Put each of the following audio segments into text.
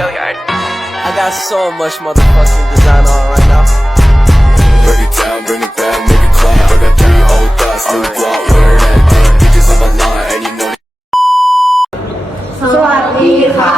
tell you, I I got so much motherfucking design on right now. Break it down, bring it back, make it clap. I got three old thoughts, new block, wear that thing. Bitches on my line, and you know สวัสดีค่ะ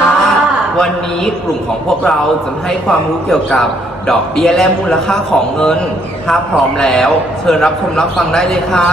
วันนี้กลุ่มของพวกเราจะมาให้ความรู้เกี่ยวกับดอกเบี้ยและมูลค่าของเงิน ถ้าพร้อมแล้ว เชิญรับชมรับฟังได้เลยค่ะ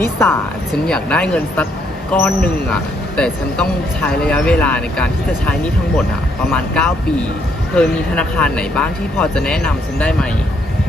นิสาฉันอยากได้เงินสักก้อนหนึ่งอะแต่ฉันต้องใช้ระยะเวลาในการที่จะใช้หนี่ทั้งหมดอะประมาณ 9 ปี เธอมีธนาคารไหนบ้างที่พอจะแนะนำฉันได้ไหม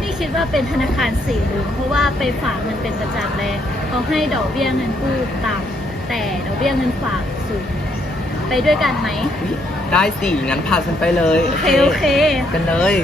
นี่คิดว่าเป็นธนาคารสี่หรือเพราะว่าไปฝากเงินเป็นประจำเลยเขาให้ดอกเบี้ยเงินกู้ต่ำแต่ดอกเบี้ยเงินฝากสูงไปด้วยกันไหมได้สิงั้นพาฉันไปเลยโอเคโอเค กันเลย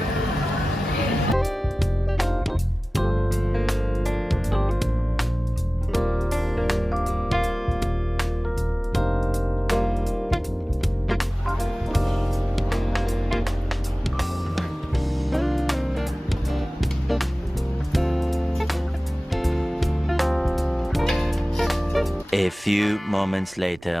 A few moments later.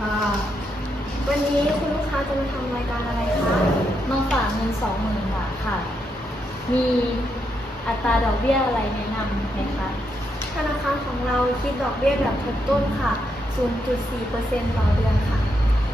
ค่ะวันนี้คุณลูกค้าจะมาทำรายการอะไรคะ มาฝากเงินสองหมื่นบาทค่ะ มีอัตราดอกเบี้ยอะไรแนะนำไหมคะ ธนาคารของเราคิดดอกเบี้ยแบบทบต้นค่ะ 0.4%ต่อเดือนค่ะ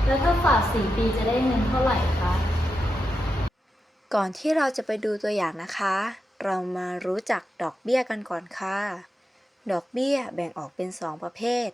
แล้วถ้าฝากสี่ปีจะได้เงินเท่าไหร่คะ ก่อนที่เราจะไปดูตัวอย่างนะคะ เรามารู้จักดอกเบี้ยกันก่อนค่ะ ดอกเบี้ยแบ่งออกเป็น 2 ประเภท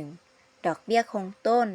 1. ดอกเบี้ยคงต้น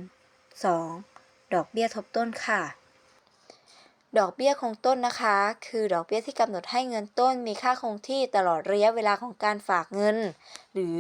2. ดอกเบี้ยทบต้นค่ะ ดอกเบี้ยคงต้นนะคะ คือดอกเบี้ยที่กำหนดให้เงินต้นมีค่าคงที่ตลอดระยะเวลาของการฝากเงิน หรือ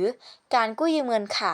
การกู้ยืมเงินค่ะ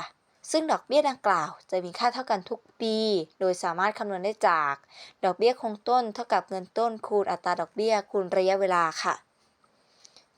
ซึ่งดอกเบี้ยดังกล่าวจะมีค่าเท่ากันทุกปี โดยสามารถคำนวณได้จาก ดอกเบี้ยคงต้นเท่ากับเงินต้นคูณอัตราดอกเบี้ยคูณระยะเวลาค่ะ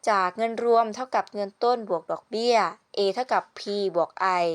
จากเงินรวมเท่ากับเงินต้นบวกดอกเบี้ย A เท่ากับ P บวก I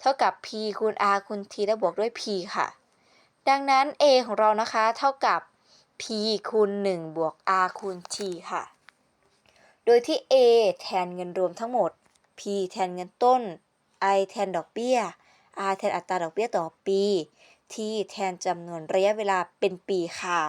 เท่ากับ P คูณ R คูณ T และบวกด้วย P ค่ะ ดังนั้น A ของเรานะคะเท่ากับ P คูณ 1 บวก R คูณ T ค่ะ โดยที่ A แทนเงินรวมทั้งหมด P แทนเงินต้น I แทนดอกเบี้ย R แทนอัตราดอกเบี้ยต่อปี T แทนจำนวนระยะเวลาเป็นปีค่ะ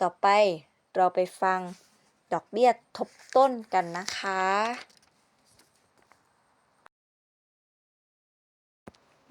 ต่อไปเราไปฟัง ดอกเบี้ยทบต้นกันนะคะ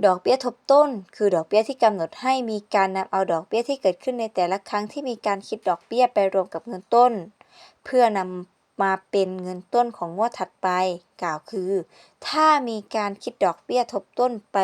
ดอกเบี้ยทบต้น คือดอกเบี้ยที่กำหนดให้มีการนำเอาดอกเบี้ยที่เกิดขึ้นในแต่ละครั้งที่มีการคิดดอกเบี้ยไปรวมกับเงินต้น เพื่อนำมาเป็นเงินต้นของงวดถัดไป กล่าวคือ ถ้ามีการคิดดอกเบี้ยทบต้นไป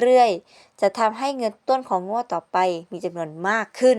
เรื่อยๆ จะทำให้เงินต้นของงวดต่อไปมีจำนวนมากขึ้น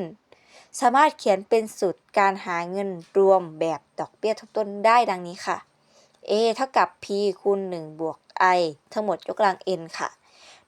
สามารถเขียนเป็นสูตรการหาเงินรวมแบบดอกเบี้ยทบต้นได้ดังนี้ค่ะ A เท่ากับ P คูณ1บวก I ทั้งหมดยกกำลัง n ค่ะ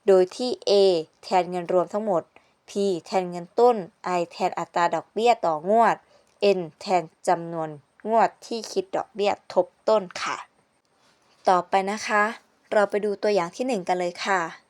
โดยที่ A แทนเงินรวมทั้งหมด P แทนเงินต้น I แทนอัตราดอกเบี้ยต่องวด N แทนจำนวนงวดที่คิดดอกเบี้ยทบต้นค่ะ ต่อไปนะคะ เราไปดูตัวอย่างที่ 1 กันเลยค่ะ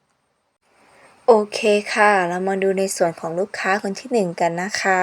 โอเคค่ะ เรามาดูในส่วนของลูกค้าคนที่ 1 กันนะคะ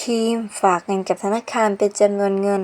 ทีมฝากเงินกับธนาคารเป็นจำนวนเงิน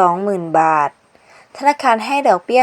20,000 บาท ธนาคารให้ดอกเบี้ย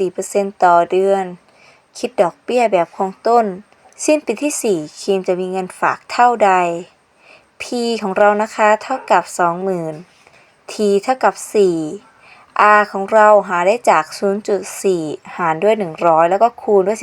0.4%ต่อเดือน คิดดอกเบี้ยแบบคงต้น สิ้นปีที่ 4 คีมจะมีเงินฝากเท่าใด P ของเรานะคะเท่ากับ 20,000 T เท่ากับ 4 R ของเราหาได้จาก 0.4 หารด้วย 100 แล้วก็คูณด้วย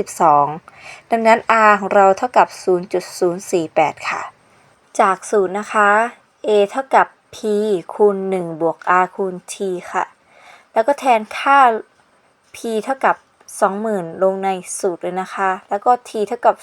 12 ดังนั้น R ของเราเท่ากับ 0.048 ค่ะ จากสูตรนะคะ A เท่ากับ P คูณ 1 บวก R คูณ T ค่ะ แล้วก็แทนค่า P เท่ากับ 20,000 ลงในสูตรเลยนะคะ แล้วก็ T เท่ากับ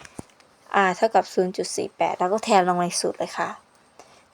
4 R เท่ากับ 0.48 แล้วก็แทนลงในสูตรเลยค่ะ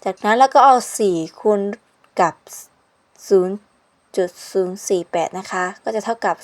จากนั้นแล้วก็เอา 4 คูณกับ0 0.048 นะคะ ก็จะเท่ากับ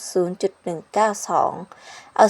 0.192 เอา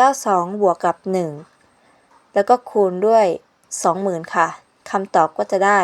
0.192 บวกกับ 1 แล้วก็คูณด้วย 20,000 ค่ะ คำตอบก็จะได้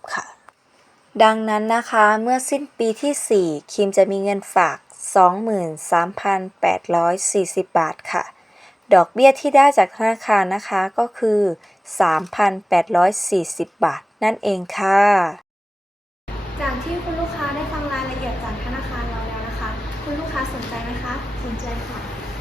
23,840 ค่ะ ดังนั้นนะคะ เมื่อสิ้นปีที่ 4 คิมจะมีเงินฝาก 23,840 บาทค่ะดอกเบี้ยที่ได้จากธนาคารนะคะก็คือ 3,840 บาท นั่นเองค่ะ จากที่คุณลูกค้าได้ฟังรายละเอียดจากธนาคารเราแล้วนะคะ คุณลูกค้าสนใจไหมคะ สนใจค่ะ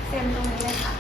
เซ็นตรงนี้เลยค่ะ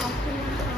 ขอบคุณนะคะ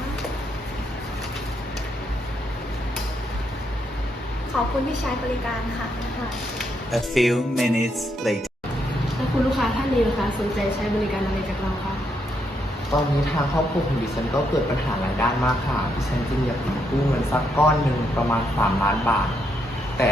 ขอบคุณที่ใช้บริการค่ะ A few minutes later. แล้วคุณลูกค้าท่านนี้นะคะ สนใจใช้บริการอะไรจากเราคะ ตอนนี้ทางครอบครัวของดิฉันก็เกิดปัญหาหลายด้านมากค่ะ ดิฉันจึงอยากกู้เงินสักก้อนหนึ่งประมาณ 3 ล้านบาท แต่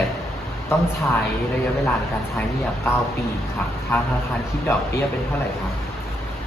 ต้องใช้ระยะเวลาในการใช้เนี่ย9ปีค่ะ ทางธนาคารคิดดอกเบี้ยเป็นเท่าไหร่คะ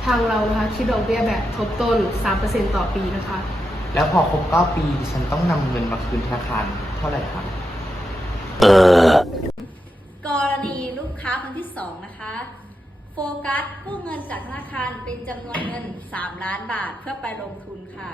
ทางเรานะคะคิดดอกเบี้ยแบบทบต้น 3%ต่อปีนะคะ แล้วพอครบ9ปีดิฉันต้องนำเงินมาคืนธนาคารเท่าไหร่คะ กรณีลูกค้าคนที่2นะคะ โฟกัสกู้เงินจากธนาคารเป็นจำนวนเงิน 3 ล้านบาทเพื่อไปลงทุนค่ะ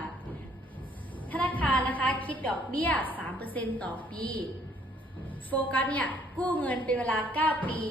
ธนาคารนะคะคิดดอกเบี้ย 3%ต่อปี โฟกัสเนี่ยกู้เงินเป็นเวลา 9 ปี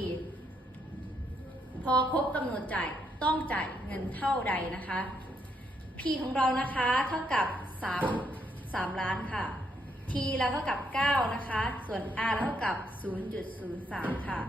พอครบกำหนดจ่ายต้องจ่ายเงินเท่าใดนะคะ P ของเรานะคะเท่ากับ 3 3 ล้านค่ะ T แล้วเท่ากับ 9 นะคะ ส่วน R แล้วเท่ากับ 0.03 ค่ะ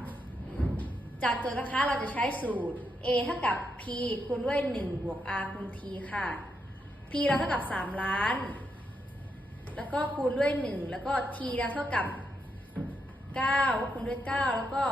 จากโจทย์นะคะเราจะใช้สูตร A เท่ากับ P คูณด้วย 1 บวก R คูณ T ค่ะ P เราเท่ากับ 3 ล้าน แล้วก็คูณด้วย 1 แล้วก็ T เราเท่ากับ 9 คูณด้วย 9 แล้วก็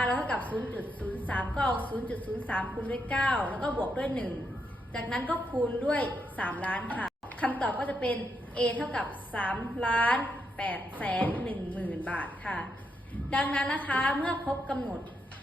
R เราเท่ากับ 0.03 ก็เอา 0.03 คูณด้วย 9 แล้วก็บวกด้วย 1 จากนั้นก็คูณด้วย 3 ล้านค่ะคำตอบก็จะเป็น A เท่ากับ 3 ล้าน8แสน1หมื่นบาทค่ะ ดังนั้นนะคะเมื่อครบกำหนด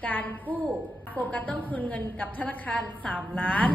การกู้โฟกัสต้องคืนเงินกับธนาคาร 3 ล้าน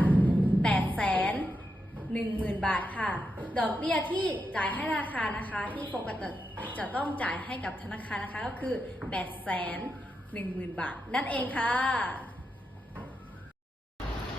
8แสน1หมื่นบาทค่ะ ดอกเบี้ยที่จ่ายให้ธนาคารนะคะ ที่โฟกัสจะจะต้องจ่ายให้กับธนาคารนะคะก็คือ8แสน1หมื่นบาท นั่นเองค่ะ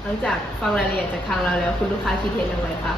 หลังจากฟังรายละเอียดจากทางเราแล้วคุณลูกค้าคิดเห็นอย่างไรคะ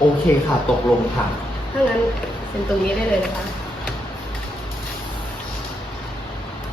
โอเคค่ะ ตกลงค่ะ ถ้างั้นเป็นตรงนี้ได้เลยนะคะ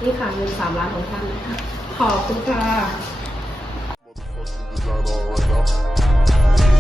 นี่ค่ะเงินสามล้านของท่านนะคะขอบคุณค่ะ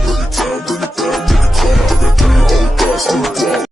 Bring it down, bring it down, bring it down. I got three old thoughts, new block.